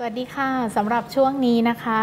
สวัสดีค่ะสำหรับช่วงนี้นะคะ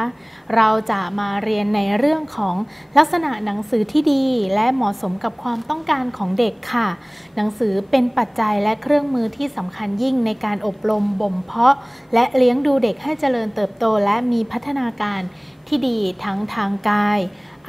เราจะมาเรียนในเรื่องของลักษณะหนังสือที่ดี และเหมาะสมกับความต้องการของเด็กค่ะ หนังสือเป็นปัจจัยและเครื่องมือที่สำคัญยิ่งในการอบรมบ่มเพาะ และเลี้ยงดูเด็กให้เจริญเติบโต และมีพัฒนาการที่ดีทั้งทางกาย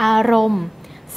อารมณ์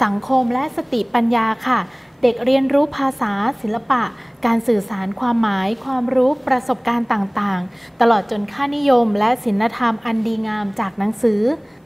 สังคมและสติปัญญาค่ะ เด็กเรียนรู้ภาษาศิลปะ การสื่อสารความหมาย ความรู้ประสบการณ์ต่างๆ ตลอดจนค่านิยมและศิลธรรมอันดีงามจากหนังสือ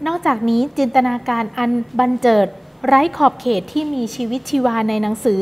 นอกจากนี้จินตนาการอันบันเจิด ไร้ขอบเขตที่มีชีวิตชีวาในหนังสือ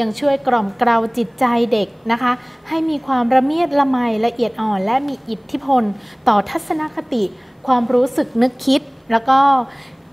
ยังช่วยกล่อมเกลาจิตใจเด็กนะคะ ให้มีความระเมียดละไมละเอียดอ่อนและมีอิทธิพล ต่อทัศนคติ ความรู้สึกนึกคิด แล้วก็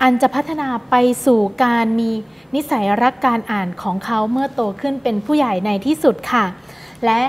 อันจะพัฒนาไปสู่การมีนิสัยรักการอ่านของเขาเมื่อโตขึ้นเป็นผู้ใหญ่ในที่สุดค่ะ และ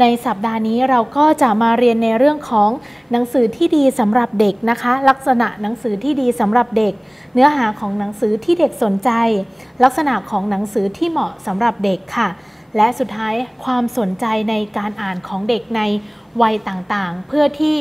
ในสัปดาห์นี้เราก็จะมาเรียนในเรื่องของหนังสือที่ดีสำหรับเด็กนะคะ ลักษณะหนังสือที่ดีสำหรับเด็ก เนื้อหาของหนังสือที่เด็กสนใจ ลักษณะของหนังสือที่เหมาะสำหรับเด็กค่ะ และสุดท้ายความสนใจในการอ่านของเด็กในวัยต่างๆ เพื่อที่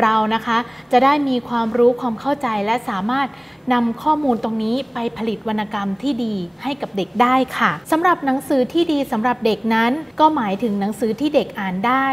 เรานะคะจะได้มีความรู้ความเข้าใจและสามารถนำข้อมูลตรงนี้ไปผลิตวรรณกรรมที่ดีให้กับเด็กได้ค่ะสำหรับหนังสือที่ดีสำหรับเด็กนั้น ก็หมายถึงหนังสือที่เด็กอ่านได้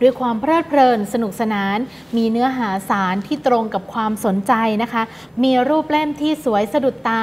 ด้วยความเพลิดเพลินสนุกสนาน มีเนื้อหาสารที่ตรงกับความสนใจนะคะ มีรูปเล่มที่สวยสะดุดตา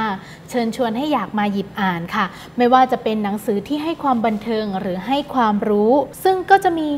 เชิญชวนให้อยากมาหยิบอ่านค่ะ ไม่ว่าจะเป็นหนังสือที่ให้ความบันเทิงหรือให้ความรู้ ซึ่งก็จะมี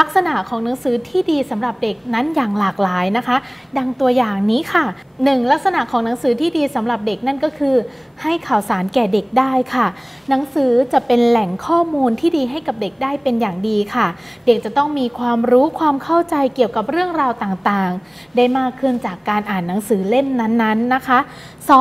ลักษณะของหนังสือที่ดีสำหรับเด็กนั้นอย่างหลากหลายนะคะ ดังตัวอย่างนี้ค่ะ 1. ลักษณะของหนังสือที่ดีสำหรับเด็กนั่นก็คือ ให้ข่าวสารแก่เด็กได้ค่ะ หนังสือจะเป็นแหล่งข้อมูลที่ดีให้กับเด็กได้เป็นอย่างดีค่ะ เด็กจะต้องมีความรู้ความเข้าใจเกี่ยวกับเรื่องราวต่างๆ ได้มากขึ้นจากการอ่านหนังสือเล่มนั้นๆนะคะ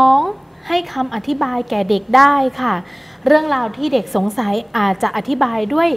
2. ให้คำอธิบายแก่เด็กได้ค่ะ เรื่องราวที่เด็กสงสัยอาจจะอธิบายด้วย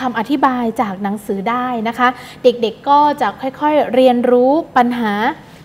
คำอธิบายจากหนังสือได้นะคะ เด็กๆก็จะค่อยๆเรียนรู้ปัญหา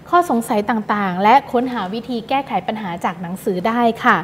ข้อสงสัยต่างๆ และค้นหาวิธีแก้ไขปัญหาจากหนังสือได้ค่ะ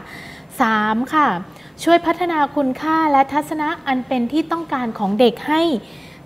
3. ค่ะ ช่วยพัฒนาคุณค่าและทัศนะอันเป็นที่ต้องการของเด็กให้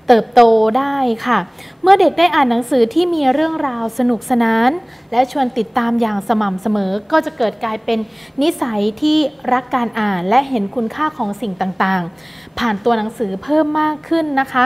เติบโตได้ค่ะ เมื่อเด็กได้อ่านหนังสือที่มีเรื่องราวสนุกสนาน และชวนติดตามอย่างสม่ำเสมอ ก็จะเกิดกลายเป็นนิสัยที่รักการอ่านและเห็นคุณค่าของสิ่งต่างๆ ผ่านตัวหนังสือเพิ่มมากขึ้นนะคะ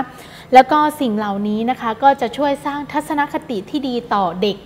แล้วก็สิ่งเหล่านี้นะคะก็จะช่วยสร้างทัศนคติที่ดีต่อเด็ก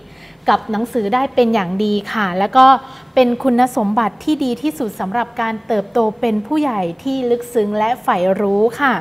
กับหนังสือได้เป็นอย่างดีค่ะ แล้วก็เป็นคุณสมบัติที่ดีที่สุดสำหรับการเติบโตเป็นผู้ใหญ่ที่ลึกซึ้งและใฝ่รู้ค่ะ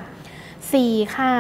4. ค่ะ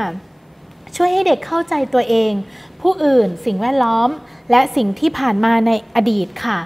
ช่วยให้เด็กเข้าใจตัวเอง ผู้อื่น สิ่งแวดล้อม และสิ่งที่ผ่านมาในอดีตค่ะ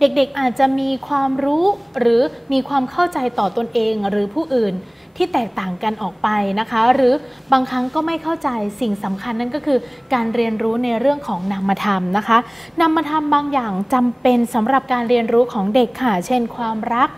เด็กๆอาจจะมีความรู้หรือมีความเข้าใจต่อตนเองหรือผู้อื่นที่แตกต่างกันออกไปนะคะ หรือบางครั้งก็ไม่เข้าใจสิ่งสำคัญนั่นก็คือ การเรียนรู้ในเรื่องของนามธรรมนะคะนามธรรมบางอย่างจำเป็นสำหรับการเรียนรู้ของเด็กค่ะ เช่น ความรัก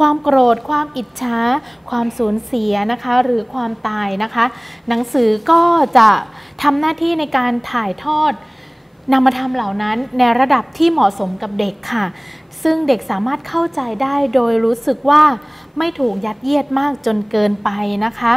ความโกรธ ความอิจฉาความสูญเสียนะคะ หรือความตายนะคะ หนังสือก็จะทำหน้าที่ในการถ่ายทอด นามธรรมเหล่านั้นในระดับที่เหมาะสมกับเด็กค่ะ ซึ่งเด็กสามารถเข้าใจได้โดยรู้สึกว่าไม่ถูกยัดเยียดมากจนเกินไปนะคะ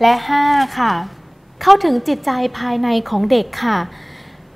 และ 5 ค่ะ เข้าถึงจิตใจภายในของเด็กค่ะ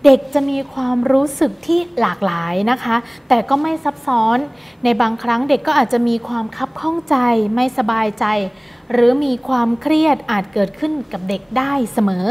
เด็กจะมีความรู้สึกที่หลากหลายนะคะ แต่ก็ไม่ซับซ้อน ในบางครั้งเด็กก็อาจจะมีความคับข้องใจ ไม่สบายใจ หรือมีความเครียดอาจเกิดขึ้นกับเด็กได้เสมอ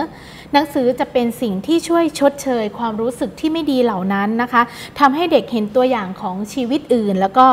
หนังสือจะเป็นสิ่งที่ช่วยชดเชย ความรู้สึกที่ไม่ดีเหล่านั้นนะคะทำให้เด็กเห็นตัวอย่างของชีวิตอื่น แล้วก็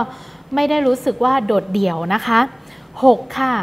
ไม่ได้รู้สึกว่าโดดเดี่ยวนะคะ 6. ค่ะ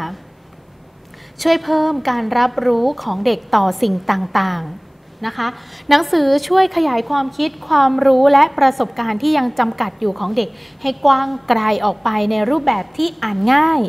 ช่วยเพิ่มการรับรู้ของเด็กต่อสิ่งต่างๆ นะคะ หนังสือช่วยขยายความคิดความรู้และประสบการณ์ที่ยังจำกัดอยู่ของเด็ก ให้กว้างไกลออกไปในรูปแบบที่อ่านง่าย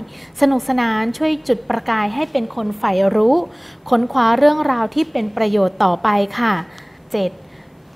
สนุกสนานช่วยจุดประกายให้เป็นคนใฝ่รู้ ค้นคว้าเรื่องราวที่เป็นประโยชน์ต่อไปค่ะ 7.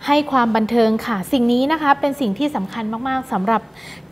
ให้ความบันเทิงค่ะ สิ่งนี้นะคะเป็นสิ่งที่สำคัญมากๆสำหรับ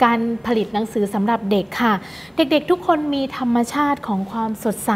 การผลิตหนังสือสำหรับเด็กค่ะ เด็กๆ ทุกคนมีธรรมชาติของความสดใส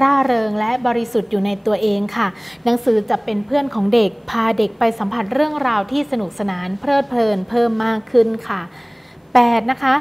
ร่าเริงและบริสุทธิ์อยู่ในตัวเองค่ะ หนังสือจะเป็นเพื่อนของเด็ก พาเด็กไปสัมผัสเรื่องราวที่สนุกสนานเพลิดเพลินเพิ่มมากขึ้นค่ะ 8. นะคะ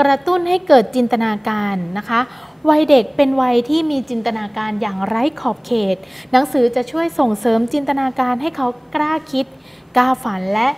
กระตุ้นให้เกิดจินตนาการนะคะ วัยเด็กเป็นวัยที่มีจินตนาการอย่างไร้ขอบเขต หนังสือจะช่วยส่งเสริมจินตนาการให้เขากล้าคิด กล้าฝันและ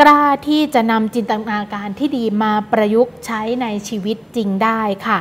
กล้าที่จะนำจินตนาการที่ดีมาประยุกต์ใช้ในชีวิตจริงได้ค่ะ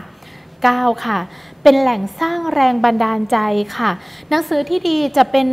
9 ค่ะ เป็นแหล่งสร้างแรงบันดาลใจค่ะ หนังสือที่ดีจะเป็น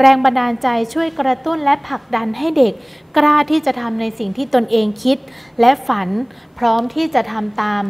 แรงบันดาลใจช่วยกระตุ้นและผลักดันให้เด็ก กล้าที่จะทำในสิ่งที่ตนเองคิดและฝัน พร้อมที่จะทำตาม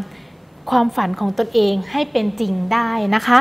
ความฝันของตนเองให้เป็นจริงได้นะคะ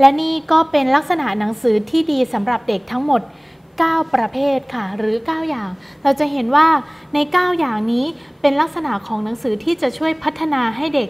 และนี่ก็เป็นลักษณะหนังสือที่ดีสำหรับเด็กทั้งหมด 9 ประเภทค่ะ หรือ 9 อย่าง เราจะเห็นว่าใน 9 อย่างนี้เป็นลักษณะของหนังสือที่จะช่วยพัฒนาให้เด็ก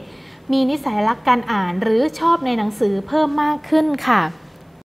มีนิสัยรักการอ่าน หรือชอบในหนังสือเพิ่มมากขึ้นค่ะ